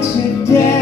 got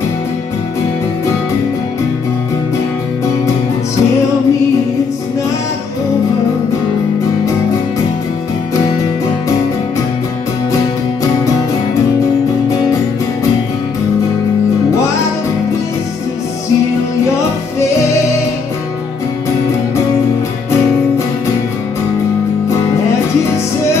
Turn